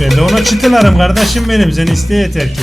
Ben de ona çıtılarım kardeşim benim. Sen iste yeter ki.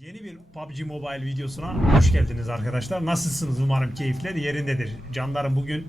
Yeni bir PUBG Mobile videosuna hoş geldiniz arkadaşlar. Nasılsınız? Umarım keyifler yerindedir. Canlarım bugün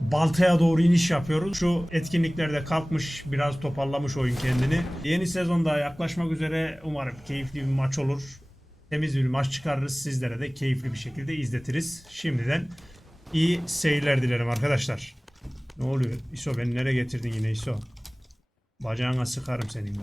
Balta'ya doğru iniş yapıyoruz. Şu etkinliklerde kalkmış, biraz toparlamış oyun kendini. Yeni sezonda yaklaşmak üzere umarım keyifli bir maç olur. Temiz bir maç çıkarırız. Sizlere de keyifli bir şekilde izletiriz. Şimdiden iyi seyirler dilerim arkadaşlar. Ne oluyor? İso beni nereye getirdin yine İso? Bacağına sıkarım senin. ben.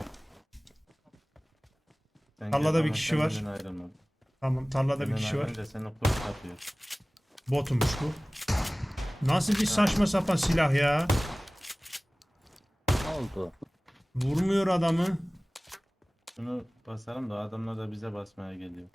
Sen Tarlada gel bir kişi var. ayrılma. Tamam tarlada bir kişi var. ayrılınca seni kurt atıyor. Botumuş bu. Nasıl bir saçma sapan silah ya? Ne oldu? Vurmuyor adamı. Şunu basalım da adamlar da bize basmaya geliyor.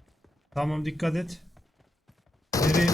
Tamam dikkat et. Nereye?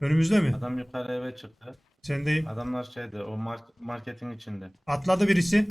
Önümüzde mi? Adam yukarı eve çıktı. Sendeyim. Adamlar şeyde o mark- marketin içinde. Atladı birisi.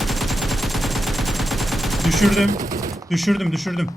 Düşürdüm. Düşürdüm düşürdüm.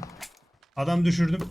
Adam düşürdüm.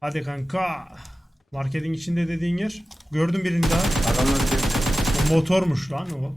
Hadi kanka. Marketin içinde dediğin yer. Gördüm birini daha. Adamlar O motormuş lan o.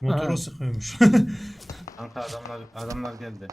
Motora sıkıyormuş. kanka adamlar adamlar geldi.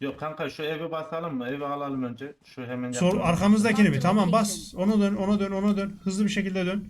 Yok kanka şu evi basalım mı? Evi alalım önce. Şu hemen Sol yakın. arkamızdakini mi? Tamam bas. Ona dön, ona dön, ona dön. Hızlı bir şekilde dön.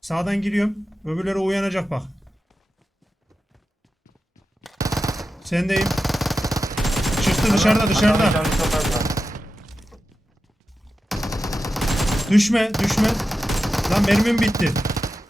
Sağdan giriyorum. Öbürleri uyanacak bak. Sendeyim. Çıktı dışarıda dışarıda. Adamın canı çok az var. Düşme düşme. Lan mermim bitti.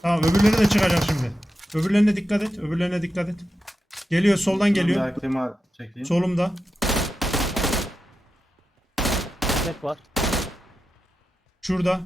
Tamam öbürleri de çıkacak şimdi. Öbürlerine dikkat et. Öbürlerine dikkat et. Geliyor soldan geliyor. bir aklıma çekeyim. Solumda. Tek var. Şurada.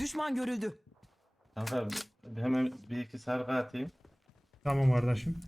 Düşman görüldü. Kanka hemen bir iki sargı atayım. Tamam kardeşim.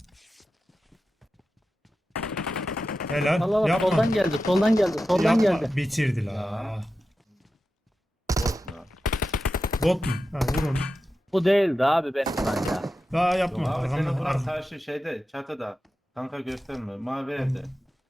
Helal. Allah Allah Yapma. soldan geldi. Soldan geldi. Soldan Yapma. geldi. Bitirdi la. Ya. Bot Bot mu? Ha vur onu. Bu değildi abi benim lan ya. Daha Yok yapma. abi Arkamda- senin buran ar- karşı şeyde çatıda. Kanka gösterme. Mavi evde.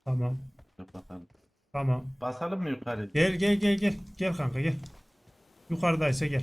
Tamam. Dur bakalım. Tamam. Basalım mı yukarı? Gel gel gel gel. Gel kanka gel. Yukarıdaysa gel.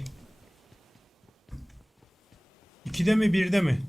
İkide mi birde mi?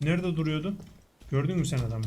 Nerede duruyordu? Gördün mü sen adamı?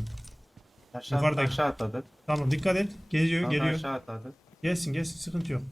Aşağı, Yukarıdaki. aşağı atladı. Tamam dikkat et. Geliyor Kanka geliyor. aşağı atladı. Gelsin gelsin sıkıntı yok.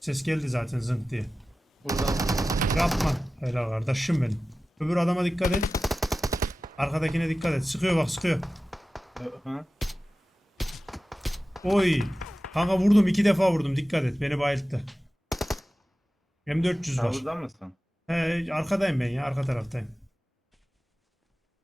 Ses geldi zaten zınk diye. Burada Yapma. Helal kardeşim benim. Öbür adama dikkat et. Arkadakine dikkat et. Sıkıyor bak sıkıyor. Hı? Oy. Kanka vurdum iki defa vurdum. Dikkat et. Beni bayılttı. M400 Sen var. burada mısın? He, arkadayım ben ya. Arka taraftayım.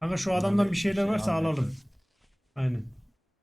Kanka şu adamdan bir şeyler şey varsa alalım. Aynen.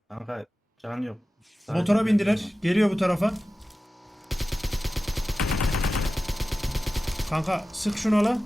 Kanka can yok. Sadece Motora bindiler. Geliyor bu tarafa. Kanka sık şunu la.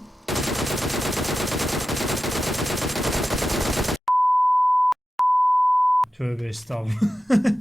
Tövbe estağfurullah.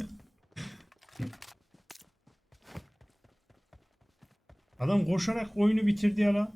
Adam koşarak oyunu bitirdi ya la.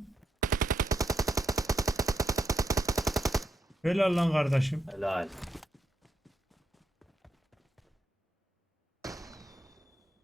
Helal lan kardeşim. Helal.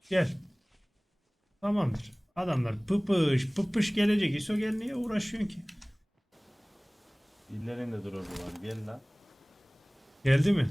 Gel. Tamamdır. Adamlar pıpış pıpış gelecek. İso gel niye uğraşıyorsun ki? İllerinde var. Gel lan. Geldi mi?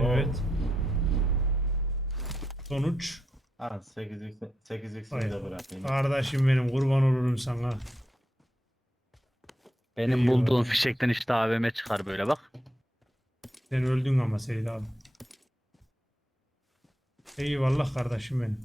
Evet. Sonuç. Ha 8x 8x'i Ay. de bırakayım. Kardeşim benim kurban olurum sana. Benim Eyvallah. bulduğum fişekten işte AVM çıkar böyle bak. Sen öldün ama Seyit abi. Eyvallah kardeşim benim.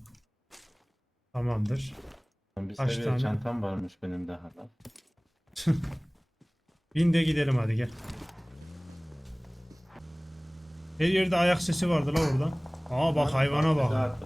Tamamdır. Bir Kaç seviye tane? çantam varmış benim daha lan. Bin de gidelim hadi gel. Her yerde ayak sesi vardı la orada. Aa bak hayvana bak.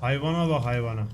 Hayvana bak hayvana.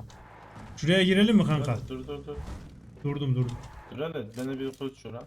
Şuraya girelim mi kanka? Dur dur dur. Durdum durdum. Dur hele beni bir tut şura.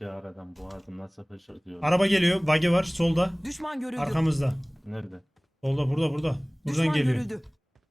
Ya aradan boğazım nasıl fışırdıyor. Araba geliyor. Buggy var solda. Düşman görüldü. Arkamızda. Nerede? Solda burada burada. Buradan Düşman geliyor. görüldü.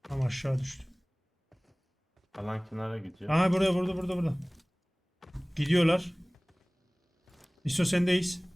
Tam aşağı düştü. Alan kenara gidiyor. Aha buraya burada burada burada. Gidiyorlar. İso sendeyiz.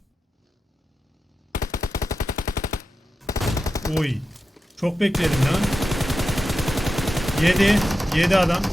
Oy. Çok bekledim lan. Yedi. Yedi adam.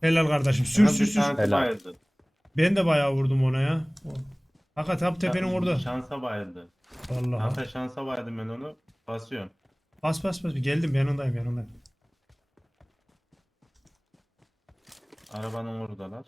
Helal kardeşim. Sür sür sür. Helal. bayıldı. Ben de bayağı vurdum ona ya. Hakikat hap tepenin orada. Şansa bayıldı. Vallahi. Kanka şansa bayıldım ben onu. Basıyorum. Bas bas bas. Geldim yanındayım yanındayım. Arabanın oradalar.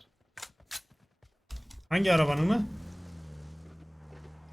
Hangi arabanın mı?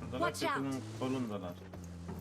Buradalar Watch out. tepenin solundalar.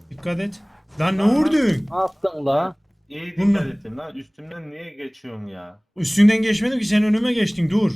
Dikkat et. Lan ne vurdun? Ne yaptın la? İyi Bunlar- dikkat ettim lan. Üstümden niye geçiyorsun ya? Üstünden geçmedim ki sen önüme geçtin. Dur.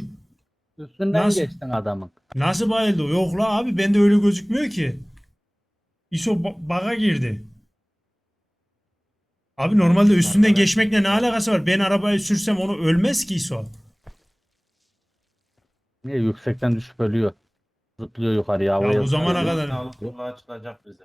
Üstünden Nasıl? geçtin adamın. Nasıl bayıldı? o? Yok la abi bende öyle gözükmüyor ki. ISO ba- baga girdi. Abi normalde üstünden geçmekle ne alakası var? Ben arabayı sürsem onu ölmez ki ISO. Niye yüksekten düşüp ölüyor. Zıplıyor yukarıya havaya. bu zamana zıplıyor. kadar- Sağlık kulağı açılacak bize.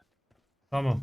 Tamam.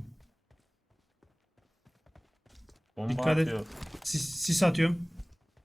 Bomba Dikkat et. atıyor. Sis, sis atıyorum.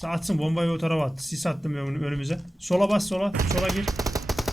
Atsın bombayı o tarafa at. Sis attım ön- önümüze. Sola bas sola. Sola gir.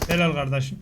Helal kardeşim.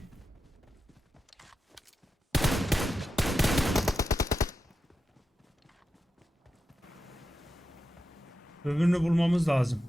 Öbürünü bulmamız lazım.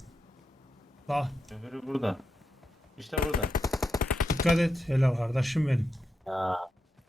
Sağ. Öbürü burada. İşte burada. Dikkat et. Helal kardeşim benim. Ha,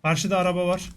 Karşıda araba var.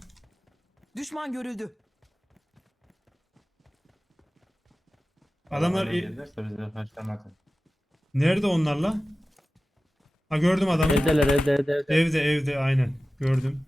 Düşman görüldü. Adamlar gelirse bize nerede onlarla? Ha gördüm adamı. Evdeler evde evde evde. Evde evde aynen. Gördüm.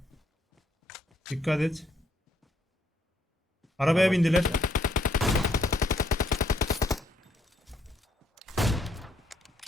Dikkat et. Arabaya Araba- bindiler.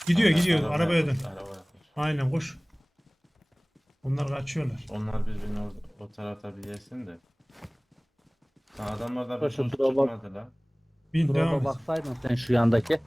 Gidiyor gidiyor. Arabaya dön. koş, arabaya koş. Aynen koş. Onlar kaçıyorlar. Onlar birbirini o, o tarafta bir yesin de. Ha, adamlar da bir Koşun, boş drop'a- çıkmadı la. Bin devam Drop'a et. baksaydın sen şu yandaki.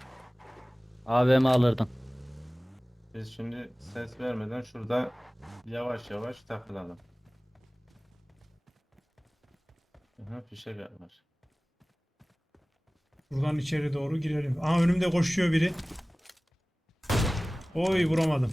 AVM alırdın. Biz şimdi ses vermeden şurada yavaş yavaş takılalım. Aha fişek var. Buradan içeri doğru girelim. Aa önümde koşuyor biri. Oy vuramadım.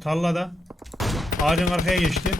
Tarlada. Ağacın arkaya geçti.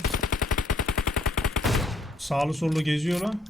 Sağlı sollu geziyor lan.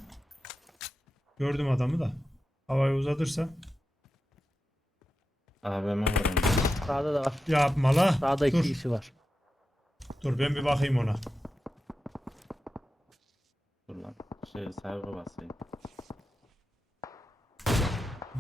Gördüm adamı da. Havayı uzatırsa. AVM var. Sağda da var. Yapma la. Sağda iki Dur. kişi var. Dur ben bir bakayım ona. Dur lan. Şey sargı basayım.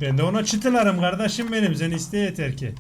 Ben de ona çıtılarım kardeşim benim. Sen iste yeter ki.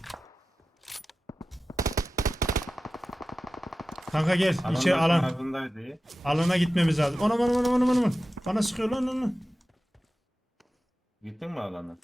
Kanka gel. içeri alan. ardındaydı iyi. Alana gitmemiz lazım. Anam anam anam anam anam. Bana sıkıyor lan lan lan. Gittin mi alana?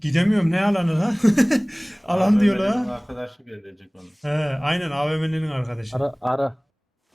Gidemiyorum ne alanı la? Alan diyor AVM'nin la. Arkadaşı gelecek onu. He, aynen AVM'nin arkadaşı. Ara ara.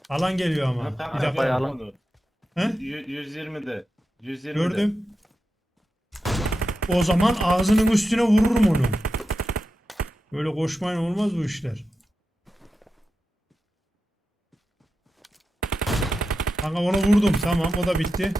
Alan geliyor ama. Ha, Bir tamam, dakika. lan. onu. He? Yü- 120'de. 120'de. Gördüm. O zaman ağzının üstüne vururum onu. Böyle koşmayın olmaz bu işler. Kanka onu vurdum. Tamam o da bitti.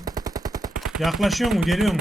Yaklaşıyor mu? Geliyor mu?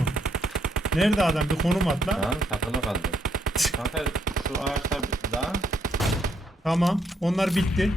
Nerede adam? Bir konum at lan. Lan takılı kaldı. Kanka şu ağaçta bir- lan Tamam. Onlar bitti.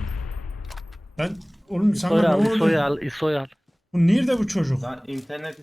Ben oğlum sana ne oldu? İso'yu al, İso'yu al. Bu nerede bu çocuk? lan internet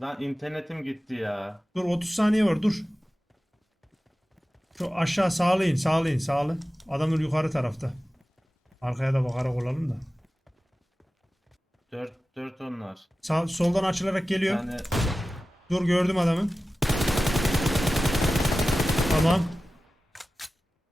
lan internetim gitti ya. Dur 30 saniye var dur. Şu aşağı sağlayın sağlayın sağlı. Adamlar yukarı tarafta. Arkaya da bakarak olalım da. 4 4 onlar. Sağ, soldan açılarak geliyor. Yani Dur gördüm adamı. Tamam.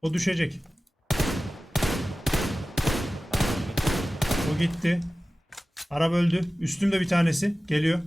O düşecek. O gitti. Araba öldü. Üstümde bir tanesi. Geliyor.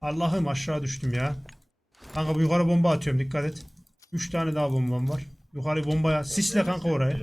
Allah'ım aşağı düştüm ya. Kanka bu yukarı bomba atıyorum dikkat et. 3 tane daha bombam var. Yukarı bombaya. Sisle kanka oraya.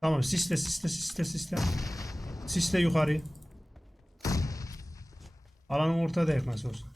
Tamam sisle sisle sisle sisle. Sisle yukarıyı. Alanın ortadayız nasıl olsa.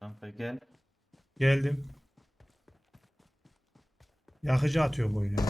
Kanka gel. Geldim. Yakıcı atıyor bu oyunu. ya.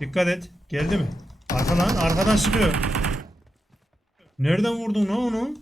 Dikkat et. Geldi mi? Arkadan, arkadan sıkıyor. Nereden vurdun lan onu?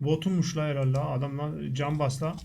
Botunmuş la herhalde. ha. Adam lan cam bas la.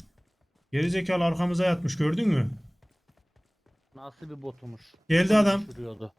Geri zekalı arkamıza yatmış gördün mü? Nasıl bir botumuş. Geldi adam. Düşürüyordu.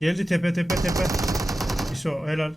Geldi tepe tepe tepe. İso helal.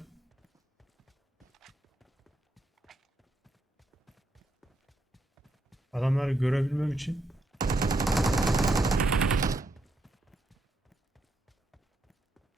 Adamları görebilmem için.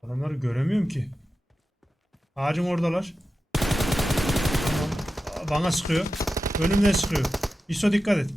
Adamları göremiyorum ki. Ağacın oradalar. Tamam. Bana sıkıyor. Önümden sıkıyor. İso dikkat et.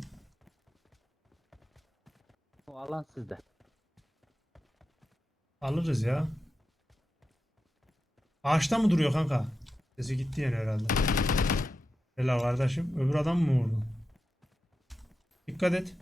O alan sizde. Alırız ya. Ağaçta mı duruyor kanka? Sesi gitti yani herhalde. Helal kardeşim. Öbür adam mı vurdu? Dikkat et.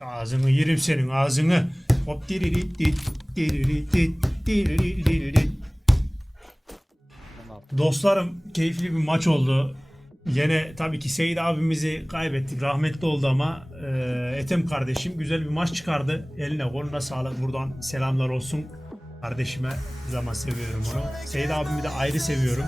Ağzını yerim senin ağzını. Hop diriri dit diriri dit diriri diriri. 16. Dostlarım keyifli bir maç oldu. Yine tabii ki Seyit abimizi kaybettik. Rahmetli oldu ama e, Ethem kardeşim güzel bir maç çıkardı. Eline koluna sağlık. Buradan selamlar olsun kardeşime. Zaman seviyorum onu. Seyit abimi de ayrı seviyorum.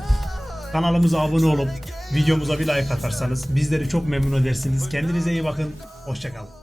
Kanalımıza abone olup videomuza bir like atarsanız bizleri çok memnun edersiniz. Kendinize iyi bakın. Hoşçakalın.